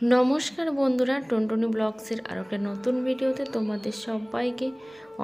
নমস্কার বন্ধুরা, টুনটুনি ব্লগসের আরও একটা নতুন ভিডিওতে তোমাদের সবাইকে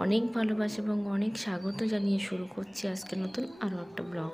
অনেক ভালোবাসা এবং অনেক স্বাগত জানিয়ে শুরু করছি আজকে নতুন আরও একটা ব্লগ।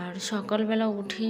আর সকালবেলা উঠে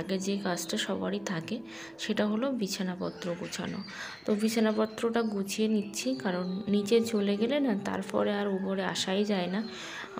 আগে যে কাজটা সবারই থাকে, সেটা হলো বিছানাপত্র গুছানো। তো বিছানাপত্রটা গুছিয়ে নিচ্ছি, কারণ নিচে চলে গেলে না, তারপরে আর উপরে আসাই যায় না।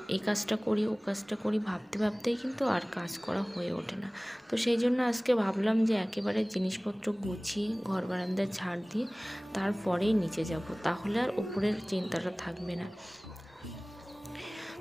এই কাজটা করি, ও কাজটা করি, ভাবতে ভাবতেই কিন্তু আর কাজ করা হয়ে ওঠে না। তো সেই জন্য আজকে ভাবলাম যে একেবারে জিনিসপত্র গুছিয়ে, ঘর বারান্দায় ঝাড় দিয়ে তারপরেই নিচে যাব। তাহলে আর উপরের চিন্তাটা থাকবে না।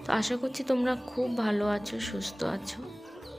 তো আশা করছি তোমরা খুব ভালো আছো, সুস্থ আছো।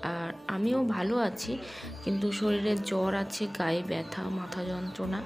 আর আমিও ভালো আছি, কিন্তু শরীরে জ্বর আছে, গায়ে ব্যথা, মাথা যন্ত্রণা।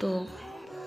তো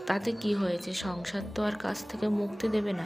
তাতে কি হয়েছে? সংসার তো আর কাজ থেকে মুক্তি দেবে না।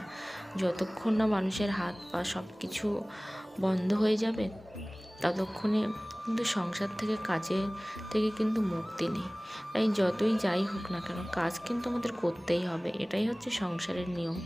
যতক্ষণ না মানুষের হাত পা সব কিছু বন্ধ হয়ে যাবে, ততক্ষণে কিন্তু সংসার থেকে কাজে থেকে কিন্তু মুক্তি নেই। তাই যতই যাই হোক না কেন, কাজ কিন্তু আমাদের করতেই হবে। এটাই হচ্ছে সংসারের নিয়ম।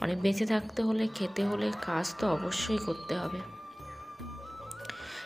মানে বেঁচে থাকতে হলে, খেতে হলে কাজ তো অবশ্যই করতে হবে।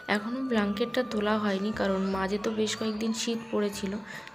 এখনও ব্ল্যাঙ্কেটটা তোলা হয়নি, কারণ মাঝে তো বেশ কয়েকদিন শীত পড়েছিল,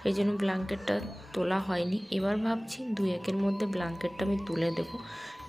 এই জন্য ব্ল্যাঙ্কেটটা তোলা হয়নি। এবার ভাবছি দু একের মধ্যে ব্ল্যাঙ্কেটটা আমি তুলে দেবো।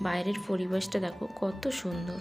বাইরের পরিবেশটা দেখো কত সুন্দর।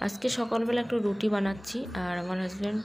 আজকে সকালবেলা একটু রুটি বানাচ্ছি আর আমার হাজব্যান্ড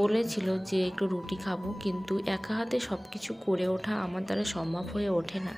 বলেছিল যে একটু রুটি খাব, কিন্তু একা হাতে সব কিছু করে ওঠা আমার দ্বারা সম্ভব হয়ে ওঠে না।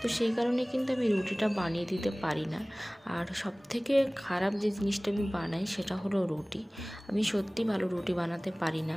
তো সেই কারণে কিন্তু আমি রুটিটা বানিয়ে দিতে পারি না। আর সব থেকে খারাপ যে জিনিসটা আমি বানাই সেটা হলো রুটি। আমি সত্যি ভালো রুটি বানাতে পারি না।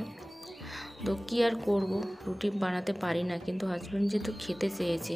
তো কী আর করব? রুটি বানাতে পারি না, কিন্তু হাজব্যান্ড যেহেতু খেতে চেয়েছে,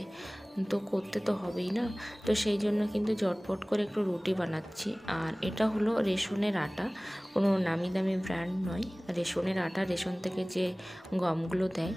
তো করতে তো হবেই না। তো সেই জন্য কিন্তু ঝটপট করে একটু রুটি বানাচ্ছি। আর এটা হলো রেশনের আটা। কোনো নামি দামি ব্র্যান্ড নয়। রেশনের আটা, রেশন থেকে যে গমগুলো দেয়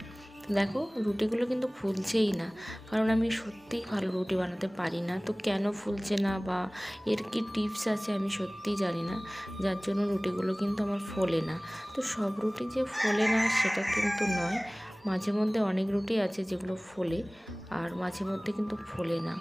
দেখো রুটিগুলো কিন্তু ফুলছেই না। কারণ আমি সত্যিই ভালো রুটি বানাতে পারি না। তো কেন ফুলছে না বা এর কি টিপস আছে আমি সত্যিই জানি না। যার জন্য রুটিগুলো কিন্তু আমার ফোলে না। তো সব রুটি যে ফোলে না সেটা কিন্তু নয়। মাঝে মধ্যে অনেক রুটি আছে যেগুলো ফোলে, আর মাঝে মধ্যে কিন্তু ফোলে না।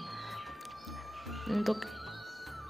তো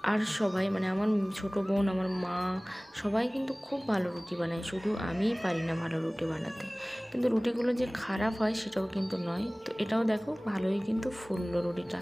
আর সবাই মানে আমার ছোট বোন, আমার মা, সবাই কিন্তু খুব ভালো রুটি বানায়। শুধু আমিই পারি না ভালো রুটি বানাতে। কিন্তু রুটিগুলো যে খারাপ হয় সেটাও কিন্তু নয়। তো এটাও দেখো, ভালোই কিন্তু ফুললো রুটিটা।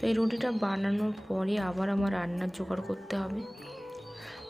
তো এই রুটিটা বানানোর পরে আবার আমার রান্নার জোগাড় করতে হবে।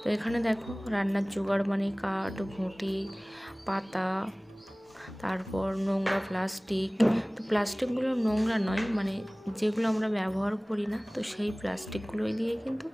তো এখানে দেখো, রান্নার জোগাড় মানে কাঠ, ঘুঁটি, পাতা তারপর নোংরা প্লাস্টিক, তো প্লাস্টিকগুলো নোংরা নয় মানে যেগুলো আমরা ব্যবহার করি না, তো সেই প্লাস্টিকগুলোই দিয়ে কিন্তু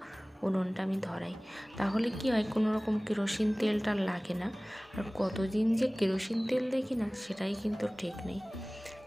উনুনটা আমি ধরাই। তাহলে কি হয়, কোনো রকম কেরোসিন তেলটা লাগে না, আর কতদিন যে কেরোসিন তেল দেখি না, সেটাই কিন্তু ঠিক নেই।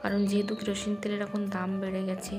কারণ যেহেতু কেরোসিন তেলের এখন দাম বেড়ে গেছে,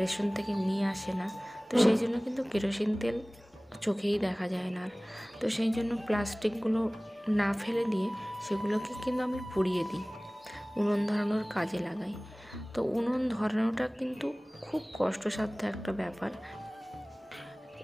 রেশন থেকে নিয়ে আসে না, তো সেই জন্য কিন্তু কেরোসিন তেল চোখেই দেখা যায় না। তো সেই জন্য প্লাস্টিকগুলো না ফেলে দিয়ে সেগুলোকে কিন্তু আমি পুড়িয়ে দিই। উনুন ধরানোর কাজে লাগাই। তো উনুন ধরানোটা কিন্তু খুব কষ্টসাধ্য একটা ব্যাপার।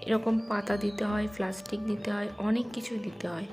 এরকম পাতা দিতে হয়, প্লাস্টিক দিতে হয়, অনেক কিছু দিতে হয়।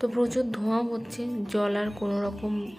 তো প্রচুর ধোঁয়া হচ্ছে, জল আর কোনো রকম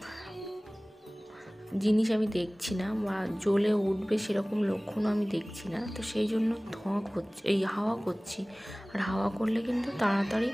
জিনিস আমি দেখছি না বা জ্বলে উঠবে সেরকম লক্ষণও আমি দেখছি না। তো সেই জন্য ধোঁয়া করছি, এই হাওয়া করছি। আর হাওয়া করলে কিন্তু তাড়াতাড়ি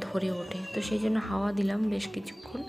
ধরে ওঠে। তো সেই জন্য হাওয়া দিলাম বেশ কিছুক্ষণ।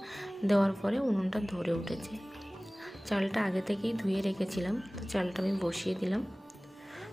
দেওয়ার পরে উনুনটা ধরে উঠেছে। চালটা আগে থেকেই ধুয়ে রেখেছিলাম। তো চালটা আমি বসিয়ে দিলাম।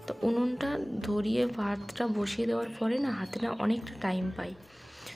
তো উনুনটা ধরিয়ে ভাতটা বসিয়ে দেওয়ার পরে না হাতে না অনেকটা টাইম পাই।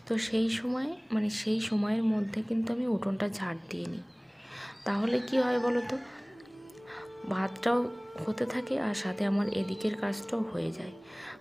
তো সেই সময় মানে সেই সময়ের মধ্যে কিন্তু আমি উঠোনটা ঝাড় দিয়ে নিই। তাহলে কি হয় বলো তো? ভাতটাও হতে থাকে আর সাথে আমার এদিকের কাজটাও হয়ে যায়।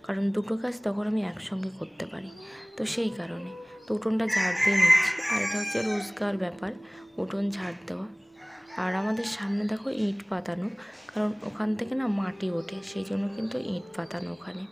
কারণ দুটো কাজ তখন আমি একসঙ্গে করতে পারি। তো সেই কারণে। তো উঠোনটা ঝাড় দিয়ে নিচ্ছি। আর এটা হচ্ছে রোজগার ব্যাপার, উঠোন ঝাড় দেওয়া। আর আমাদের সামনে দেখো ইট পাতানো। কারণ ওখান থেকে না মাটি ওঠে, সেই জন্য কিন্তু ইট পাতানো ওখানে।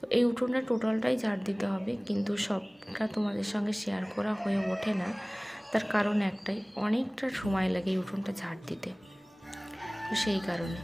তো এই উঠোনটা টোটালটাই ঝাড় দিতে হবে। কিন্তু সবটা তোমাদের সঙ্গে শেয়ার করা হয়ে ওঠে না। তার কারণ একটাই অনেকটা সময় লাগে এই উঠোনটা ঝাড় দিতে। তো সেই কারণে।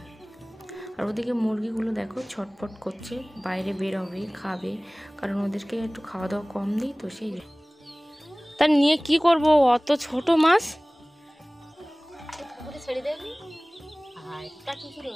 আর ওদিকে মুরগিগুলো দেখো ছটপট করছে বাইরে বের হবে খাবে কারণ ওদেরকে একটু খাওয়া দাওয়া কম দিই তো সেই তা নিয়ে কি করব? অত ছোট মাছ?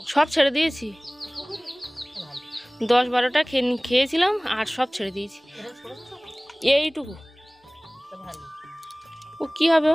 সব ছেড়ে দিয়েছি। দশ বারোটা খেয়ে খেয়েছিলাম আর সব ছেড়ে দিয়েছি। এইটুকু। ও কি হবে?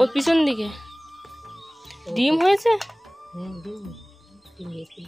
ওর পিছন দিকে। ডিম হয়েছে? হ্যাঁ ডিম। দিয়েছি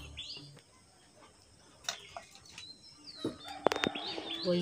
ওই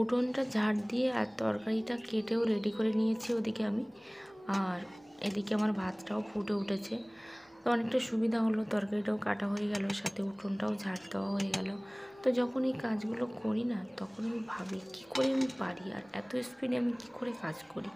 উঠোনটা ঝাড় দিয়ে আর তরকারিটা কেটেও রেডি করে নিয়েছি ওদিকে আমি। আর এদিকে আমার ভাতটাও ফুটে উঠেছে। তো অনেকটা সুবিধা হলো, তরকারিটাও কাটা হয়ে গেল, সাথে উঠোনটাও ঝাড় দেওয়া হয়ে গেল। তো যখন এই কাজগুলো করি না, তখন আমি ভাবি, কী করে আমি পারি? আর এত স্পিডে আমি কী করে কাজ করি?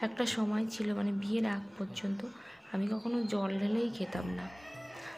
একটা সময় ছিল মানে বিয়ের আগ পর্যন্ত, আমি কখনো জল ঢেলেই খেতাম না।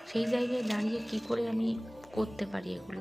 সেই জায়গায় দাঁড়িয়ে কী করে আমি করতে পারি এগুলো?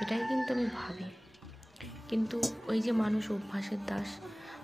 এটাই কিন্তু আমি ভাবি। কিন্তু ওই যে মানুষ অভ্যাসের দাস,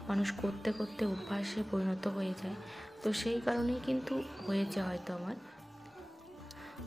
মানুষ করতে করতে অভ্যাসে পরিণত হয়ে যায়। তো সেই কারণেই কিন্তু হয়েছে হয়তো আমার।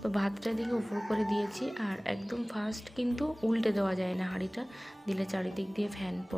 তো ভাতটা দিকে উপর করে দিয়েছি আর একদম ফার্স্ট কিন্তু উল্টে দেওয়া যায় না হাঁড়িটা। দিলে চারিদিক দিয়ে ফ্যান তো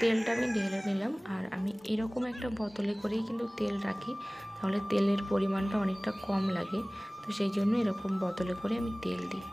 তেলটা আমি ঢেলে নিলাম আর আমি এরকম একটা বোতলে করেই কিন্তু তেল রাখি। তাহলে তেলের পরিমাণটা অনেকটা কম লাগে। তো সেই জন্য এরকম বোতলে করে আমি তেল দিই।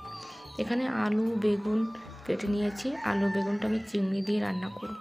এখানে আলু, বেগুন কেটে নিয়েছি। আলু, বেগুনটা আমি চিংড়ি দিয়ে রান্না করব।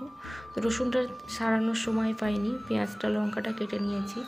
তো রসুনটা সারানোর সময় পাইনি। পেঁয়াজটা, লঙ্কাটা কেটে নিয়েছি।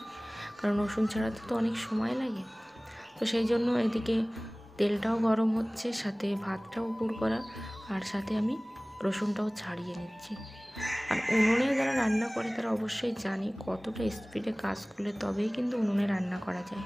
কারণ রসুন ছাড়াতে তো অনেক সময় লাগে। তো সেই জন্য এদিকে তেলটাও গরম হচ্ছে, সাথে ভাতটাও উপর করা, আর সাথে আমি রসুনটাও ছাড়িয়ে নিচ্ছি। আর উনুনে যারা রান্না করে তারা অবশ্যই জানে কতটা স্পিডে কাজ করলে তবেই কিন্তু উনুনে রান্না করা যায়।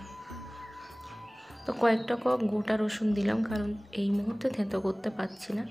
তো কয়েকটা কক গোটা রসুন দিলাম, কারণ এই মুহূর্তে থেঁতো করতে পারছি না।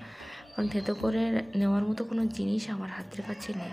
কারণ থেঁতো করে নেওয়ার মতো কোনো জিনিস আমার হাতের কাছে নেই।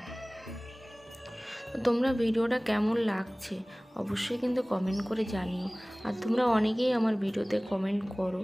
তোমরা ভিডিওটা কেমন লাগছে অবশ্যই কিন্তু কমেন্ট করে জানিও। আর তোমরা অনেকেই আমার ভিডিওতে কমেন্ট করো।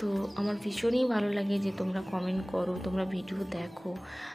তো আমার ভীষণই ভালো লাগে যে তোমরা কমেন্ট করো, তোমরা ভিডিও দেখো।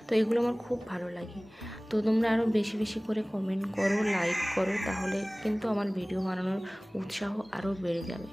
তো এগুলো আমার খুব ভালো লাগে। তো তোমরা আরও বেশি বেশি করে কমেন্ট করো লাইক করো, তাহলে কিন্তু আমার ভিডিও বানানোর উৎসাহ আরও বেড়ে যাবে।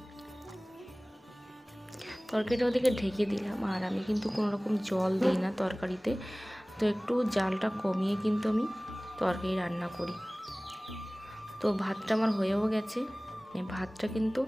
তরকারিটা ওদিকে ঢেকে দিলাম, আর আমি কিন্তু কোনো রকম জল দিই না তরকারিতে। তো একটু জালটা কমিয়ে কিন্তু আমি তরকারি রান্না করি। তো ভাতটা আমার হয়েও গেছে। ভাতটা কিন্তু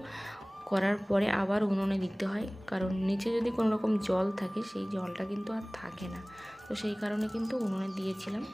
করার পরে আবার উনুনে দিতে হয়। কারণ নিচে যদি কোনো রকম জল থাকে, সেই জলটা কিন্তু আর থাকে না। তো সেই কারণে কিন্তু উনুনে দিয়েছিলাম।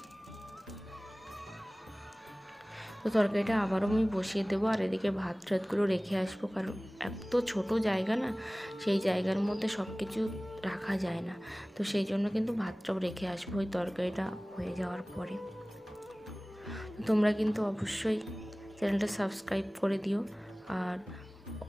তো তরকারিটা আবারও আমি বসিয়ে দেবো আর এদিকে ভাত টাতগুলো রেখে আসব। কারণ এত ছোট জায়গা না, সেই জায়গার মধ্যে সব কিছু রাখা যায় না। তো সেই জন্য কিন্তু ভাতটাও রেখে আসব। ওই তরকারিটা হয়ে যাওয়ার পরে। তোমরা কিন্তু অবশ্যই চ্যানেলটা সাবস্ক্রাইব করে দিও। আর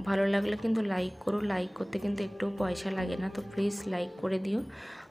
ভালো লাগলে কিন্তু লাইক করো। লাইক করতে কিন্তু একটুও পয়সা লাগে না, তো প্লিজ লাইক করে দিও।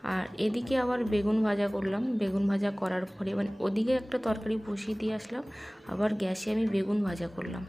আর এদিকে আবার বেগুন ভাজা করলাম। বেগুন ভাজা করার পরে মানে ওদিকে একটা তরকারি বসিয়ে দিয়ে আসলাম, আবার গ্যাসে আমি বেগুন ভাজা করলাম।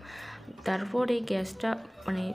তারপর এই গ্যাসটা মানে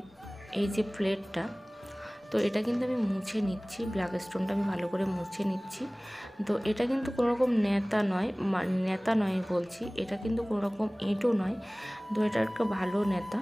এই যে প্লেটটা তো এটা কিন্তু আমি মুছে নিচ্ছি ব্ল্যাক স্টোনটা আমি ভালো করে মুছে নিচ্ছি। তো এটা কিন্তু কোনো রকম নেতা নয় নেতা নয় বলছি, এটা কিন্তু কোনো রকম এঁটো নয়। তো এটা একটা ভালো নেতা।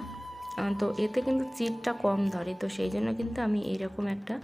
তো এতে কিন্তু চিপটা কম ধরে, তো সেই জন্য কিন্তু আমি এইরকম একটা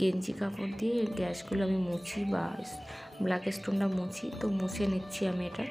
গেঞ্জি কাপড় দিয়ে গ্যাসগুলো আমি মুছি বা ব্ল্যাক স্টোনটা মুছি, তো মুছে নিচ্ছি আমি এটা।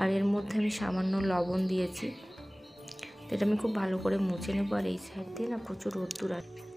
আর এর মধ্যে আমি সামান্য লবণ দিয়েছি। এটা আমি খুব ভালো করে মুছে নেব, আর এই সাইড দিয়ে না প্রচুর রোদ্দুর আছে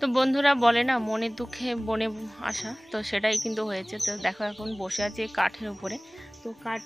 তো বন্ধুরা বলে না মনের দুঃখে বনে আসা তো সেটাই কিন্তু হয়েছে। তো দেখো এখন বসে আছে কাঠের উপরে। তো কাঠ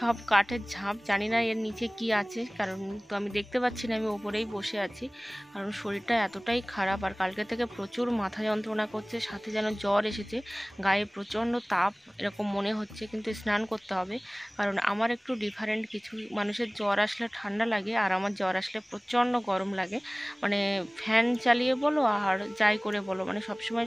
সব কাঠের ঝাঁপ, জানি না এর নিচে কি আছে, কারণ তো আমি দেখতে পাচ্ছি না, আমি ওপরেই বসে আছি। কারণ শরীরটা এতটাই খারাপ, আর কালকে থেকে প্রচুর মাথা যন্ত্রণা করছে, সাথে যেন জ্বর এসেছে, গায়ে প্রচণ্ড তাপ এরকম মনে হচ্ছে, কিন্তু স্নান করতে হবে। কারণ আমার একটু ডিফারেন্ট কিছু, মানুষের জ্বর আসলে ঠান্ডা লাগে, আর আমার জ্বর আসলে প্রচণ্ড গরম লাগে। মানে ফ্যান চালিয়ে বলো, আর যাই করে বলো মানে সবসময়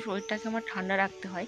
শরীরটাকে আমার ঠান্ডা রাখতে হয়,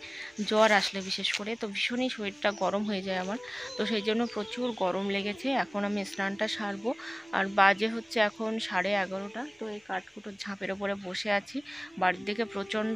জ্বর আসলে বিশেষ করে, তো ভীষণই শরীরটা গরম হয়ে যায় আমার। তো সেই জন্য প্রচুর গরম লেগেছে, এখন আমি স্নানটা সারবো। আর বাজে হচ্ছে এখন সাড়ে এগারোটা, তো এই কাঠকুটোর ঝাঁপের ওপরে বসে আছি। বাড়ির দিকে প্রচণ্ড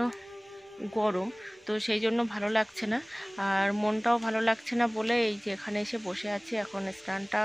গরম, তো সেই জন্য ভালো লাগছে না। আর মনটাও ভালো লাগছে না বলে এই যে এখানে এসে বসে আছি, এখন স্নানটা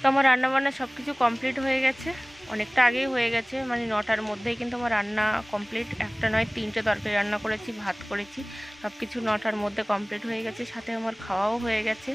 তো আমার রান্নাবান্না সব কিছু কমপ্লিট হয়ে গেছে। অনেকটা আগেই হয়ে গেছে মানে নটার মধ্যেই কিন্তু আমার রান্না কমপ্লিট একটা নয়, তিনটে তরকারি রান্না করেছি, ভাত করেছি সব কিছু নটার মধ্যে কমপ্লিট হয়ে গেছে, সাথে আমার খাওয়াও হয়ে গেছে।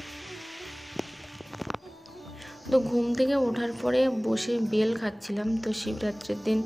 তো ঘুম থেকে ওঠার পরে বসে বেল খাচ্ছিলাম, তো শিবরাত্রির দিন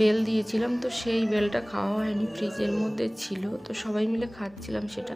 বেল দিয়েছিলাম, তো সেই বেলটা খাওয়া হয়নি ফ্রিজের মধ্যে ছিল, তো সবাই মিলে খাচ্ছিলাম সেটা।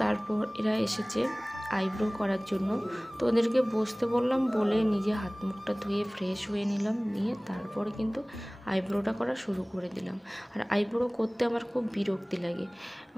তারপর এরা এসেছে আইব্রো করার জন্য। তো ওদেরকে বসতে বললাম, বলে নিজে হাত মুখটা ধুয়ে ফ্রেশ হয়ে নিলাম, নিয়ে তারপরে কিন্তু আইব্রোটা করা শুরু করে দিলাম। আর আইব্রো করতে আমার খুব বিরক্তি লাগে,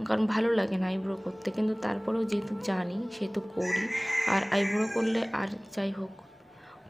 কারণ ভালো লাগে না আইব্রো করতে। কিন্তু তারপরেও যেহেতু জানি, সেহেতু করি। আর আইব্রো করলে আর যাই হোক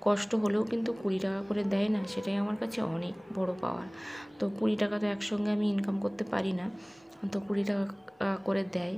কষ্ট হলেও কিন্তু কুড়ি টাকা করে দেয় না, সেটাই আমার কাছে অনেক বড় পাওয়ার। তো কুড়ি টাকা তো একসঙ্গে আমি ইনকাম করতে পারি না, তো কুড়ি টাকা করে দেয়।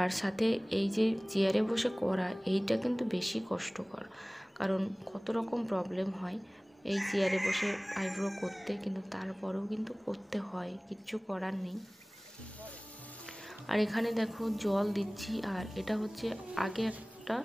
আর সাথে এই যে চেয়ারে বসে করা, এইটা কিন্তু বেশি কষ্টকর। কারণ কত রকম প্রবলেম হয়, এই চেয়ারে বসে আইব্রো করতে, কিন্তু তারপরেও কিন্তু করতে হয়, কিচ্ছু করার নেই। আর এখানে দেখো জল দিচ্ছি, আর এটা হচ্ছে আগে একটা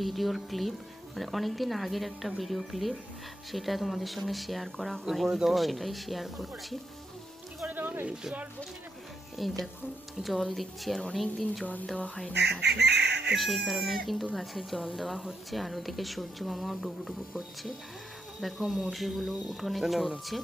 ভিডিওর ক্লিপ মানে অনেকদিন আগের একটা ভিডিও ক্লিপ সেটা তোমাদের সঙ্গে শেয়ার করা হয়নি তো সেটাই শেয়ার করছি। এই দেখো জল দিচ্ছি আর অনেক দিন জল দেওয়া হয় না গাছে তো সেই কারণেই কিন্তু গাছে জল দেওয়া হচ্ছে আর ওদিকে সূর্য মামাও ডুবুডুবু করছে। দেখো মুরগিগুলো উঠোনে চলছে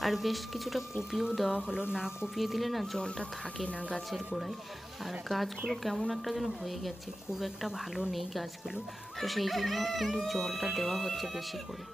আর বেশ কিছুটা কুপিয়েও দেওয়া হলো। না কুপিয়ে দিলে না জলটা থাকে না গাছের গোড়ায়। আর গাছগুলো কেমন একটা যেন হয়ে গেছে। খুব একটা ভালো নেই গাছগুলো। তো সেই জন্য কিন্তু জলটা দেওয়া হচ্ছে বেশি করে।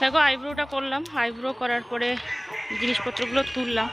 দেখো আইব্রোটা করলাম। আইব্রো করার পরে জিনিসপত্রগুলো তুললাম।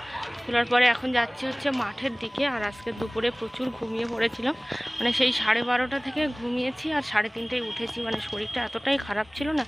তোলার পরে এখন যাচ্ছি হচ্ছে মাঠের দিকে, আর আজকে দুপুরে প্রচুর ঘুমিয়ে পড়েছিলাম। মানে সেই সাড়ে বারোটা থেকে ঘুমিয়েছি আর সাড়ে তিনটেয় উঠেছি মানে শরীরটা এতটাই খারাপ ছিল না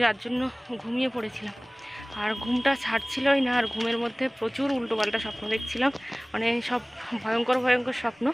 যার জন্য ঘুমিয়ে পড়েছিলাম। আর ঘুমটা ছাড়ছিলই না, আর ঘুমের মধ্যে প্রচুর উল্টোপাল্টা স্বপ্ন দেখছিলাম। মানে সব ভয়ঙ্কর ভয়ঙ্কর স্বপ্ন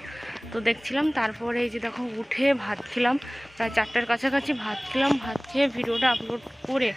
তো দেখছিলাম। তারপরে এই যে দেখো, উঠে ভাত খেলাম, প্রায় চারটার কাছাকাছি ভাত খেলাম। ভাত খেয়ে ভিডিওটা আপলোড করে,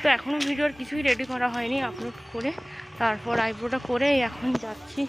তো এখনও ভিডিওর কিছুই রেডি করা হয়নি আপলোড করে। তারপর আইব্রোটা করে এখন যাচ্ছি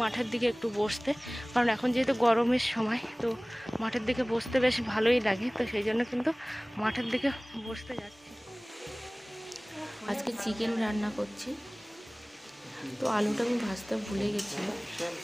মাঠের দিকে একটু বসতে। কারণ এখন যেহেতু গরমের সময়, তো মাঠের দিকে বসতে বেশ ভালোই লাগে। তো সেই জন্য কিন্তু মাঠের দিকে বসতে যাচ্ছি। আজকে চিকেন রান্না করছি। তো আলুটা আমি ভাজতে ভুলে গেছি।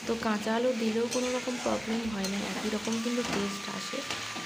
তো কাঁচা আলু দিলেও কোনো রকম প্রবলেম হয় না, একই রকম কিন্তু টেস্ট আসে।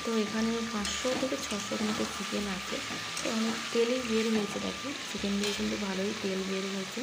তো এখানে পাঁচশো থেকে ছশোর মতো চিকেন আছে। তো অনেক তেলই বের হয়েছে দেখো। চিকেন দিয়ে কিন্তু ভালোই তেল বের হয়েছে।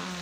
আর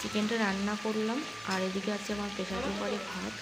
চিকেনটা রান্না করলাম। আর এদিকে আছে আমার প্রেশার কুকারে ভাত।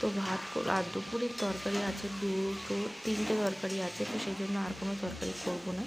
তো ভাত আর দুপুরের তরকারি আছে, দুটো, তিনটে তরকারি আছে। তো সেই জন্য আর কোনো তরকারি করব না।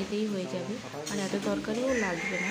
এতেই হয়ে যাবে। আর এত তরকারিও লাগবে না।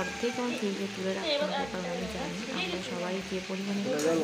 অর্ধেক আমার ফ্রিজে তুলে রাখতে হবে, কারণ আমি জানি আমরা সবাই যে পরিমাণে খাই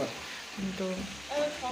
তো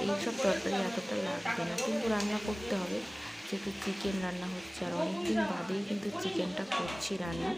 এইসব তরকারি এতটা লাগবে না। কিন্তু রান্না করতে হবে, যেহেতু চিকেন রান্না হচ্ছে, আর অনেক দিন বাদেই কিন্তু চিকেনটা করছি রান্না।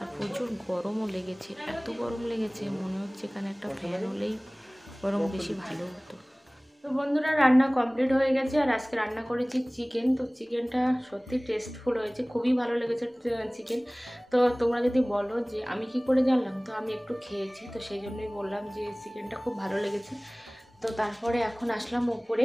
আর প্রচুর গরমও লেগেছে, এত গরম লেগেছে, মনে হচ্ছে এখানে একটা ফ্যান হলেই গরম বেশি ভালো হতো। তো বন্ধুরা, রান্না কমপ্লিট হয়ে গেছে আর আজকে রান্না করেছি চিকেন তো চিকেনটা সত্যি টেস্টফুল হয়েছে, খুবই ভালো লেগেছে চিকেন তো তোমরা যদি বলো যে আমি কি করে জানলাম? তো আমি একটু খেয়েছি, তো সেই জন্যই বললাম যে চিকেনটা খুব ভালো লেগেছে। তো তারপরে এখন আসলাম ওপরে,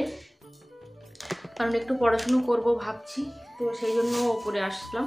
কারণ একটু পড়াশুনো করব ভাবছি, তো সেই জন্য ওপরে আসলাম।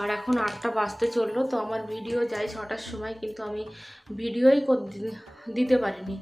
আর এখন আটটা বাজতে চলল, তো আমার ভিডিও যাই ছটার সময়, কিন্তু আমি ভিডিওই দিতে পারিনি।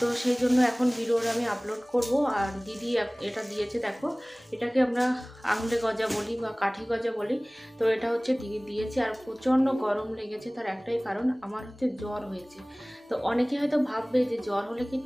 তো সেই জন্য এখন ভিডিওর আমি আপলোড করব। আর দিদি এটা দিয়েছে, দেখো, এটাকে আমরা আঙুলে গজা বলি বা কাঠি গজা বলি। তো এটা হচ্ছে দিদি দিয়েছে, আর প্রচণ্ড গরম লেগেছে তার একটাই কারণ, আমার হচ্ছে জ্বর হয়েছে। তো অনেকে হয়তো ভাববে যে জ্বর হলে কি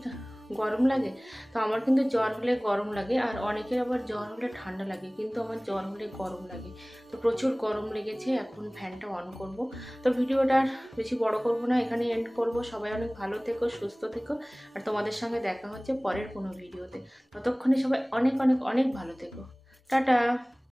গরম লাগে, তো আমার কিন্তু জ্বর হলে গরম লাগে আর অনেকের আবার জ্বর হলে ঠান্ডা লাগে, কিন্তু আমার জ্বর হলে গরম লাগে। তো প্রচুর গরম লেগেছে, এখন ফ্যানটা অন করব। তো ভিডিওটা আর বেশি বড় করব না এখানে এন্ড করব। সবাই অনেক ভালো থেকো, সুস্থ থেকো আর তোমাদের সঙ্গে দেখা হচ্ছে পরের কোনো ভিডিওতে। ততক্ষণে সবাই অনেক অনেক অনেক ভালো থেকো। টাটা!